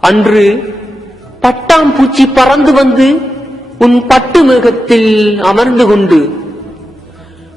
அன்று பட்டாம்பூச்சி பறந்து வந்து உன் பட்டு மேகத்தில் அமர்ந்து கொண்டு.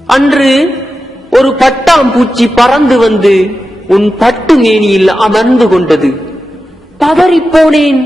அன்று ஒரு பட்டாம்பூச்சி பறந்து வந்து உன் பட்டு மேனியில் அமர்ந்து கொண்டது. பதறிப் போனேன்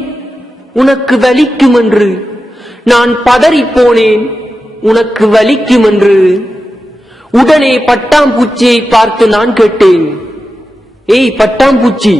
உனக்கு வலிக்கும் என்று நான் பதறிப் போனேன் உனக்கு வலிக்கும் என்று உடனே பட்டாம்பூச்சியை பார்த்து நான் கேட்டேன் ஏய் பட்டாம்பூச்சி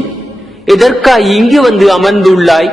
எதற்காய் இங்கு வந்து அமர்ந்துள்ளாய்?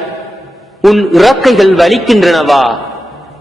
உன் இறக்கைகள் வலிக்கின்றனவா?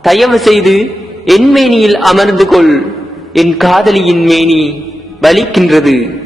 தயவு செய்து என் மேனியில் அமர்ந்து கொள். என் காதலியின் மேனி வலிக்கின்றது.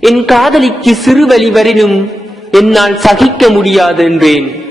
என் காதலிக்கு சிறு வலி வரினும் என்னால் சகிக்க முடியாது என்றேன்.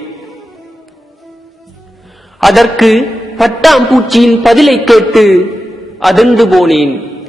அதற்கு பட்டாம்பூச்சியின் பதிலை கேட்டு அதிர்ந்து போனேன்.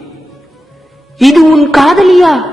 இது உன் காதலியா?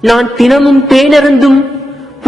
நான் தினமும் தேனருந்தும்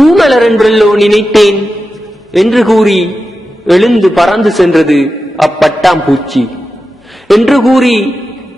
பூமலரென்றல்லோ நினைத்தேன் என்று கூறி எழுந்து பறந்து சென்றது அப்பட்டாம் பூச்சி என்று கூறி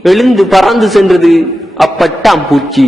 எழுந்து பறந்து சென்றது அப்பட்டாம் பூச்சி